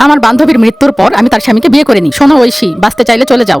আমার বান্ধবীর মৃত্যুর পর আমি তার স্বামীকে বিয়ে করে নিই শোনো ঐশী বাঁচতে চাইলে চলে যাও।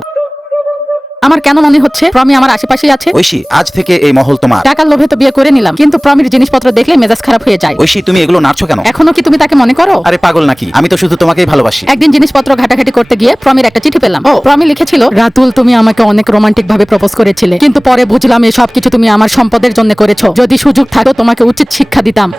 আমার কেন মনে হচ্ছে প্রমি আমার আশেপাশেই আছে? ঐশী আজ থেকে এই মহল তোমার। টাকার লোভে তো বিয়ে করে নিলাম কিন্তু প্রমির জিনিসপত্র দেখলে মেজাজ খারাপ হয়ে যায়। ঐশী তুমি এগুলো নাচছো কেন? এখনও কি তুমি তাকে মনে করো? আরে পাগল নাকি? আমি তো শুধু তোমাকেই ভালোবাসি। একদিন জিনিসপত্র ঘাটাঘাটি করতে গিয়ে প্রমির একটা চিঠি পেলাম। ও। প্রমি লিখেছিল রাতুল তুমি আমাকে অনেক রোমান্টিক ভাবে প্রপোজ করেছিলে কিন্তু পরে বুঝলাম এই সবকিছু তুমি আমার সম্পদের জন্য করেছ। যদি সুযোগ থাকতো তোমাকে উচিত শিক্ষা দিতাম।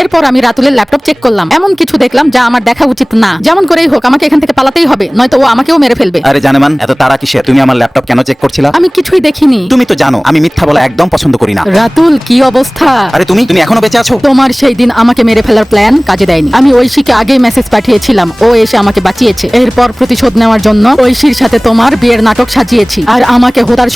এরপর আমি রাতুলের ল্যাপটপ চেক করলাম। এমন কিছু দেখলাম যা আমার দেখা উচিত না। যেমন করেই হোক আমাকে এখান থেকে পালাতেই হবে নয়তো ও আমাকেও মেরে ফেলবে। আরে জানেমান এত তারা কিসের? তুমি আমার ল্যাপটপ কেন চেক করছিলা? আমি কিছুই দেখিনি। তুমি তো জানো আমি মিথ্যা বলা একদম পছন্দ করি না। রাতুল কি অবস্থা? আরে তুমি তুমি এখনও বেঁচে আছো? তোমার সেই দিন আমাকে মেরে ফেলার প্ল্যান কাজে দেয়নি। আমি ঐশীকে আগেই মেসেজ পাঠিয়েছিলাম ও এসে আমাকে বাঁচিয়েছে। এরপর প্রতিশোধ নেওয়ার জন্য ঐশীর সাথে তোমার বিয়ের নাটক সাজিয়েছি। আর আমাকে হোতার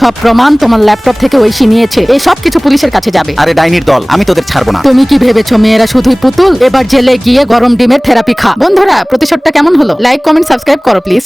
সব প্রমাণ তোমার ল্যাপটপ থেকে ঐশী নিয়েছে। এই সব কিছু পুলিশের কাছে যাবে। আরে ডাইনির দল আমি তোদের ছাড়বো না। তুমি কি ভেবেছো মেয়েরা শুধুই পুতুল, এবার জেলে গিয়ে গরম ডিমের থেরাপি খা। বন্ধুরা, প্রতিশোধটা কেমন হলো? লাইক কমেন্ট সাবস্ক্রাইব করো প্লিজ